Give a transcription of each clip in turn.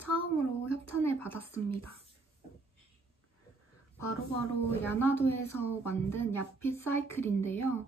처음으로 협찬을 받았습니다. 바로 바로 야나도에서 만든 야핏 사이클인데요.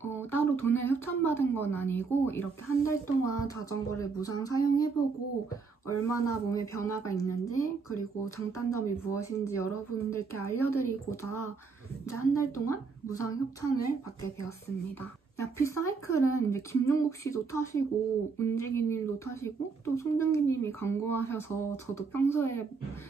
어, 따로 돈을 협찬받은 건 아니고 이렇게 한 달 동안 자전거를 무상 사용해보고 얼마나 몸에 변화가 있는지 그리고 장단점이 무엇인지 여러분들께 알려드리고자 이제 한 달 동안 무상 협찬을 받게 되었습니다. 야피 사이클은 이제 김종국 씨도 타시고 운지기님도 타시고 또 송중기님이 광고하셔서 저도 평소에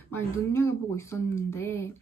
많이 눈여겨보고 있었는데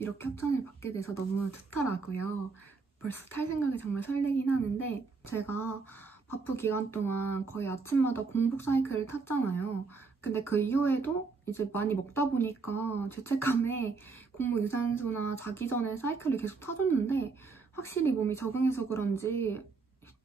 이렇게 협찬을 받게 돼서 너무 좋더라고요. 벌써 탈 생각이 정말 설레긴 하는데 제가 바쁘 기간 동안 거의 아침마다 공복 사이클을 탔잖아요. 근데 그 이후에도 이제 많이 먹다 보니까 죄책감에 공복 유산소나 자기 전에 사이클을 계속 타줬는데 확실히 몸이 적응해서 그런지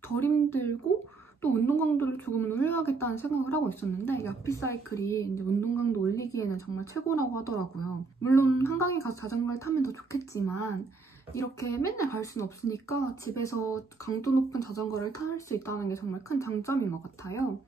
덜 힘들고 또 운동 강도를 조금은 올려야겠다는 생각을 하고 있었는데 야피 사이클이 이제 운동 강도 올리기에는 정말 최고라고 하더라고요. 물론 한강에 가서 자전거를 타면 더 좋겠지만 이렇게 맨날 갈 수는 없으니까 집에서 강도 높은 자전거를 탈 수 있다는 게 정말 큰 장점인 것 같아요.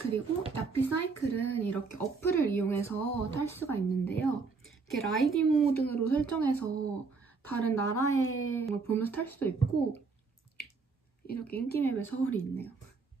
그리고 야핏 사이클은 이렇게 어플을 이용해서 탈 수가 있는데요. 이렇게 라이딩 모드로 설정해서 다른 나라의 걸 보면서 탈 수도 있고 이렇게 인기맵에 서울이 있네요.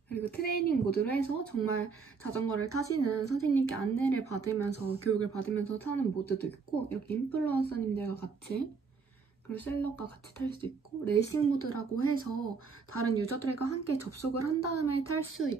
그리고 트레이닝 모드로 해서 정말 자전거를 타시는 선생님께 안내를 받으면서 교육을 받으면서 타는 모드도 있고 이렇게 인플루언서님들과 같이 그리고 셀럽과 같이 탈 수 있고 레이싱 모드라고 해서 다른 유저들과 함께 접속을 한 다음에 탈 수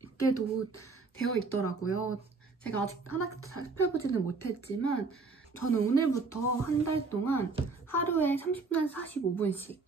있게도 되어 있더라고요. 제가 아직 하나 살펴보지는 못했지만 저는 오늘부터 한 달 동안 하루에 30분에서 45분씩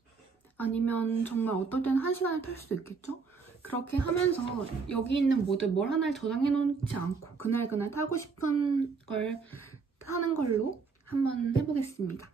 아니면 정말 어떨 때는 1시간을 탈 수도 있겠죠? 그렇게 하면서 여기 있는 모드 뭘 하나를 저장해 놓지 않고 그날 그날 타고 싶은 걸 타는 걸로 한번 해보겠습니다.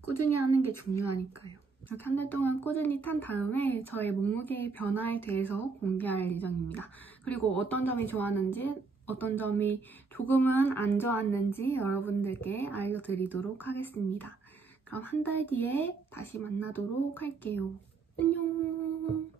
꾸준히 하는 게 중요하니까요. 이렇게 한 달 동안 꾸준히 탄 다음에 저의 몸무게의 변화에 대해서 공개할 예정입니다. 그리고 어떤 점이 좋았는지 어떤 점이 조금은 안 좋았는지 여러분들께 알려드리도록 하겠습니다. 그럼 한 달 뒤에 다시 만나도록 할게요. 안녕!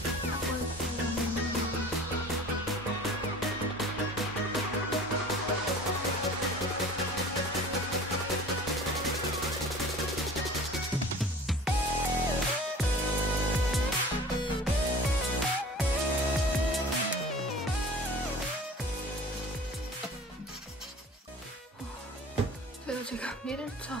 지금 1일차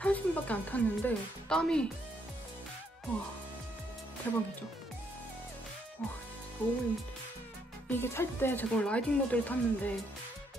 30분밖에 안 탔는데 땀이 와 대박이죠? 와 너무 힘들어. 이게 탈 때 제가 라이딩 모드를 탔는데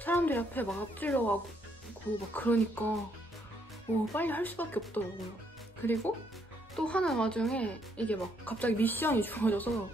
사람들이 앞에 막 앞질러 가고 막 그러니까 와 빨리 할 수밖에 없더라고요. 그리고 또 하는 와중에 이게 막 갑자기 미션이 주어져서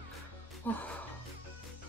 와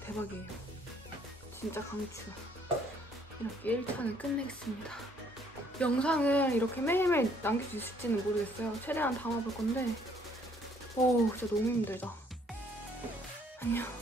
대박이에요. 진짜 강추. 이렇게 1차는 끝내겠습니다 영상을 이렇게 매일매일 남길 수 있을지는 모르겠어요. 최대한 담아볼 건데 오 진짜 너무 힘들다. 안녕.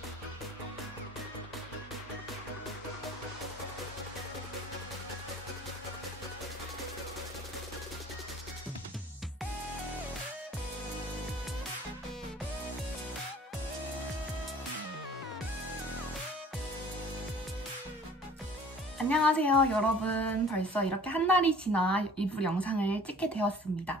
안녕하세요 여러분. 벌써 이렇게 한 달이 지나 이불 영상을 찍게 되었습니다.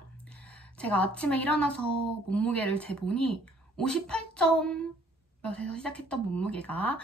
제가 아침에 일어나서 몸무게를 재보니 58점 몇에서 시작했던 몸무게가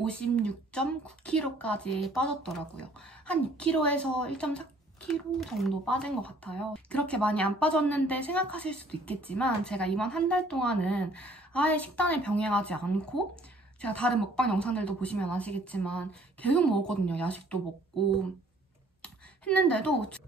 56.9kg까지 빠졌더라고요. 한 2kg에서 1.4kg 정도 빠진 것 같아요. 그렇게 많이 안 빠졌는데 생각하실 수도 있겠지만 제가 이번 한 달 동안은 아예 식단을 병행하지 않고 제가 다른 먹방 영상들도 보시면 아시겠지만 계속 먹었거든요. 야식도 먹고 했는데도 주,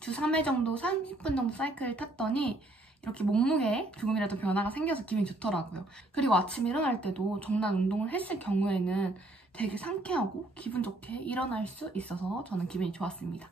주 3회 정도 30분 정도 사이클을 탔더니 이렇게 몸무게에 조금이라도 변화가 생겨서 기분이 좋더라고요. 그리고 아침에 일어날 때도 정난 운동을 했을 경우에는 되게 상쾌하고 기분 좋게 일어날 수 있어서 저는 기분이 좋았습니다.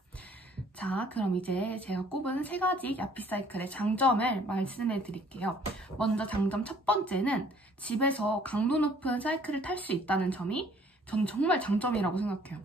자 그럼 이제 제가 꼽은 세 가지 야피사이클의 장점을 말씀해 드릴게요. 먼저 장점 첫 번째는 집에서 강도 높은 사이클을 탈 수 있다는 점이 저는 정말 장점이라고 생각해요.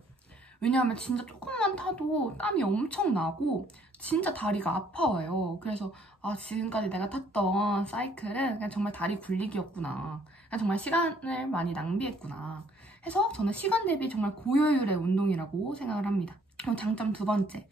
왜냐하면 진짜 조금만 타도 땀이 엄청 나고 진짜 다리가 아파와요. 그래서 아 지금까지 내가 탔던 사이클은 그냥 정말 다리 굴리기였구나. 그냥 정말 시간을 많이 낭비했구나. 해서 저는 시간 대비 정말 고효율의 운동이라고 생각을 합니다. 그럼 장점 두 번째.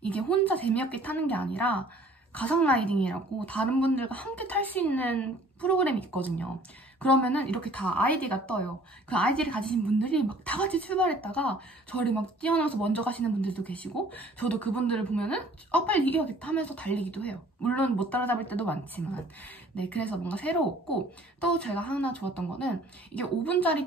이게 혼자 재미없게 타는 게 아니라 가상 라이딩이라고 다른 분들과 함께 탈 수 있는 프로그램이 있거든요. 그러면은 이렇게 다 아이디가 떠요. 그 아이디를 가지신 분들이 막 다 같이 출발했다가 저를 막 뛰어넘어서 먼저 가시는 분들도 계시고 저도 그분들을 보면은 아 빨리 이겨야겠다 하면서 달리기도 해요. 물론 못 따라잡을 때도 많지만 네 그래서 뭔가 새로웠고 또 제가 하나 좋았던 거는 이게 5분짜리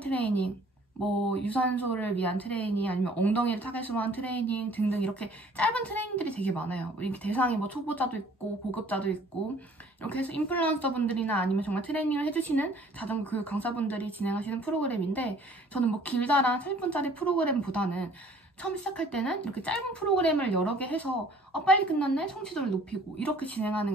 트레이닝 뭐 유산소를 위한 트레이닝 아니면 엉덩이를 타겟으로 한 트레이닝 등등 이렇게 짧은 트레이닝들이 되게 많아요. 이렇게 대상이 뭐 초보자도 있고 고급자도 있고 이렇게 해서 인플루언서 분들이나 아니면 정말 트레이닝을 해주시는 자전거 교육 강사분들이 진행하시는 프로그램인데 저는 뭐 길다란 30분짜리 프로그램보다는 처음 시작할 때는 이렇게 짧은 프로그램을 여러 개 해서 아, 빨리 끝났네? 성취도를 높이고 이렇게 진행하는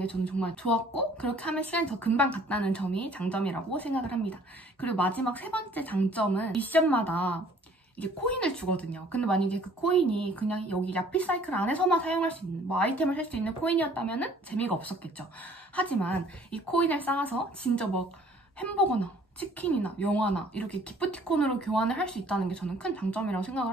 게 저는 정말 좋았고 그렇게 하면 시간이 더 금방 갔다는 점이 장점이라고 생각을 합니다. 그리고 마지막 세 번째 장점은 미션마다 이게 코인을 주거든요. 근데 만약에 그 코인이 그냥 여기 야피 사이클 안에서만 사용할 수 있는 뭐 아이템을 살 수 있는 코인이었다면 재미가 없었겠죠. 하지만 이 코인을 쌓아서 진짜 뭐 햄버거나 치킨이나 영화나 이렇게 기프티콘으로 교환을 할 수 있다는 게 저는 큰 장점이라고 생각을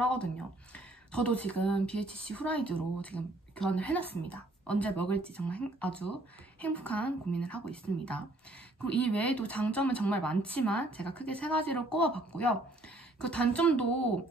하거든요. 저도 지금 BHC 후라이드로 지금 교환을 해놨습니다. 언제 먹을지 정말 행, 아주 행복한 고민을 하고 있습니다. 그리고 이 외에도 장점은 정말 많지만 제가 크게 세 가지로 꼽아봤고요. 그 단점도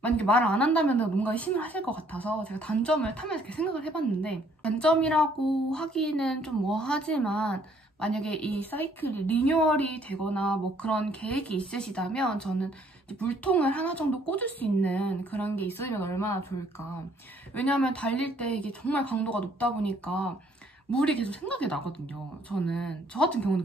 만약에 말을 안 한다면 뭔가 힘을 하실 것 같아서 제가 단점을 타면서 이렇게 생각을 해봤는데 단점이라고 하기는 좀 뭐하지만 만약에 이 사이클이 리뉴얼이 되거나 뭐 그런 계획이 있으시다면 저는 물통을 하나 정도 꽂을 수 있는 그런 게 있으면 얼마나 좋을까. 왜냐하면 달릴 때 이게 정말 강도가 높다 보니까 물이 계속 생각이 나거든요. 저는 저 같은 경우는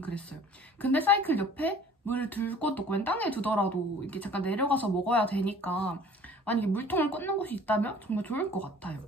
그랬어요. 근데 사이클 옆에 물을 둘 곳도 없고 땅에 두더라도 이렇게 잠깐 내려가서 먹어야 되니까 만약에 물통을 꽂는 곳이 있다면 정말 좋을 것 같아요.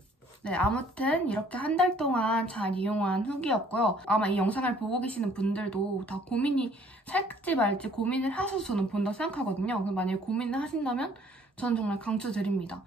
네, 아무튼 이렇게 한 달 동안 잘 이용한 후기였고요. 아마 이 영상을 보고 계시는 분들도 다 고민이 살지 말지 고민을 하셔서 저는 본다고 생각하거든요. 만약에 고민을 하신다면 저는 정말 강추드립니다.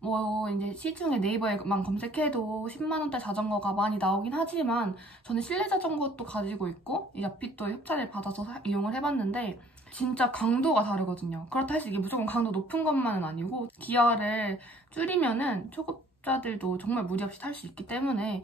뭐 이제 시중에 네이버에만 검색해도 10만원대 자전거가 많이 나오긴 하지만 저는 실내 자전거도 가지고 있고 야핏도 협찬을 받아서 사, 이용을 해봤는데 진짜 강도가 다르거든요. 그렇다 해서 이게 무조건 강도 높은 것만은 아니고 기아를 줄이면은 초급 자들도 정말 무리 없이 탈 수 있기 때문에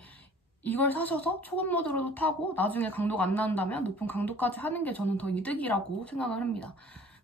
이걸 사셔서 초급 모드로도 타고 나중에 강도가 안 나온다면 높은 강도까지 하는 게 저는 더 이득이라고 생각을 합니다.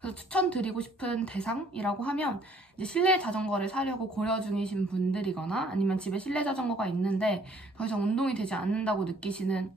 그래서 추천드리고 싶은 대상이라고 하면 이제 실내 자전거를 사려고 고려 중이신 분들이거나 아니면 집에 실내 자전거가 있는데 더 이상 운동이 되지 않는다고 느끼시는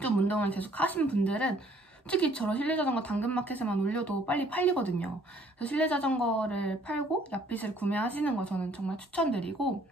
좀 운동을 계속 하신 분들은 솔직히 저런 실내 자전거 당근마켓에만 올려도 빨리 팔리거든요. 그래서 실내 자전거를 팔고 야핏을 구매하시는 거 저는 정말 추천드리고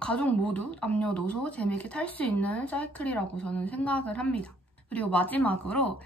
가족 모두 남녀노소 재미있게 탈 수 있는 사이클이라고 저는 생각을 합니다. 그리고 마지막으로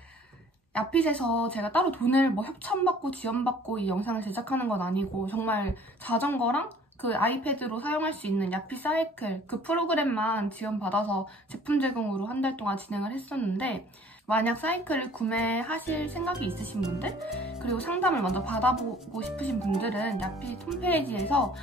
야핏에서 제가 따로 돈을 뭐 협찬받고 지원받고 이 영상을 제작하는 건 아니고 정말 자전거랑 그 아이패드로 사용할 수 있는 야핏 사이클 그 프로그램만 지원받아서 제품 제공으로 한 달 동안 진행을 했었는데 만약 사이클을 구매하실 생각이 있으신 분들 그리고 상담을 먼저 받아보고 싶으신 분들은 야핏 홈페이지에서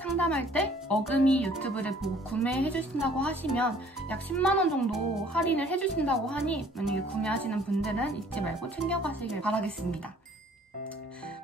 상담할 때 어금이 유튜브를 보고 구매해 주신다고 하시면 약 10만원 정도 할인을 해주신다고 하니 만약에 구매하시는 분들은 잊지 말고 챙겨가시길 바라겠습니다.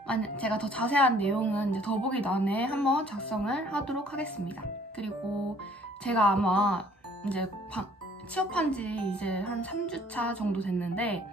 만- 제가 더 자세한 내용은 더보기란에 한번 작성을 하도록 하겠습니다. 그리고 제가 아마 이제 방- 취업한 지 이제 한 3주차 정도 됐는데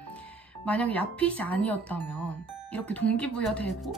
만약에 야핏이 아니었다면 이렇게 동기부여되고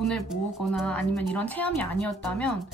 돈을 모으거나 아니면 이런 체험이 아니었다면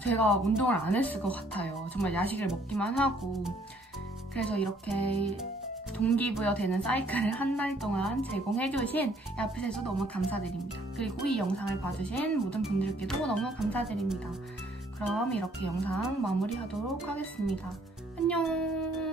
제가 운동을 안 했을 것 같아요. 정말 야식을 먹기만 하고 그래서 이렇게 동기부여 되는 사이클을 한 달 동안 제공해주신 야핏에서 너무 감사드립니다. 그리고 이 영상을 봐주신 모든 분들께도 너무 감사드립니다. 그럼 이렇게 영상 마무리하도록 하겠습니다. 안녕!